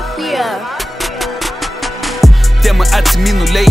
Мафия. Темы от минулей,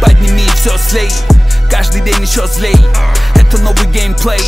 Подними и все слей. Каждый день еще злей. Это новый геймплей.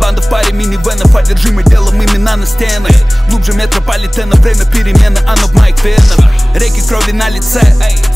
Банда в паре минивенов Одержимы делом имена на стенах. Глубже метрополитена Время перемены, оно в майк венах. Реки крови на лице.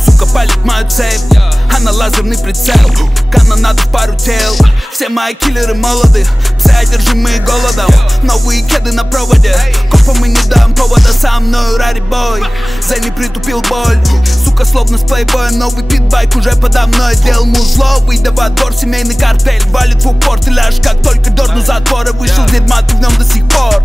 Сука палит мою цепь. А лазерный прицел. Канонада в пару тел. Все мои киллеры молоды. Все одержимые голодом. Новые кеды на проводе. Копам и не дам повода Со мной рари бой. За не притупил боль. Сука словно с плейбоя Новый питбайк уже подо мной. Делал музло, выйдя во двор Семейный картель. Валит в упор Ты ляжешь как только дерну затвора Вышел дерьма, ты в нем до сих пор.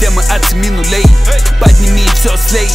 Темы от семи нулей. Подними все слей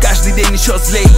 Каждый день еще злей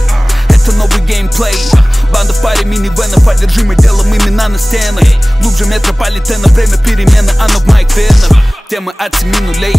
минивенов Одержимы делом имена на стенах. Глубже метрополитена Время перемены, оно в моих венах Темы от семи нулей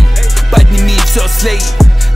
Подними и все слей.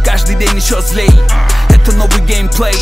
Каждый день еще злей Это новый геймплей.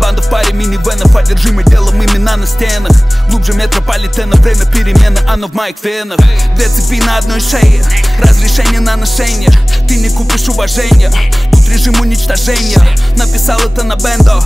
Банда в паре минивенов Одержимы делом имена на стенах. Глубже метрополитена Время перемены, оно в моих венах Две цепи на одной шее Разрешение на ношение. Ты не купишь уважения Тут режим уничтожения. Написал это на бендо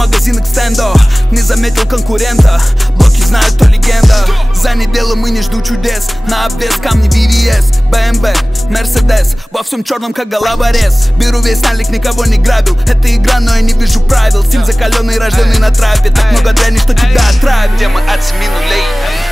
Строки в магазинах стендо Не заметил конкурента. Блоки знают, кто легенда. За неделю мы не жду чудес. На обвес камни VVS BMW, Mercedes. Во всем черном как головорез. Беру весь налик, никого не грабил. Это игра, но я не вижу правил. Стиль закаленный, рожденный на трапе. Так много дряни, что тебя отравит. Темы от семи нулей?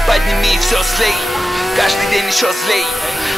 Подними и все слей. Каждый день еще злей.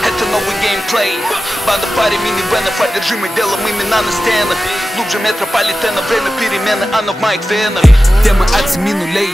Это новый геймплей. Банда в паре минивенов Одержимы делом имена на стенах Глубже метрополитена. Время перемены, оно в моих венах. Темы от семи нулей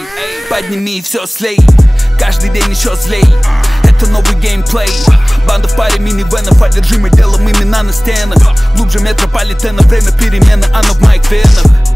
Подними и все слей. Каждый день еще злей. Это новый геймплей. Банда в паре минивенов Одержимы делом имена на стенах. Глубже метрополитена Время перемены, оно в моих венах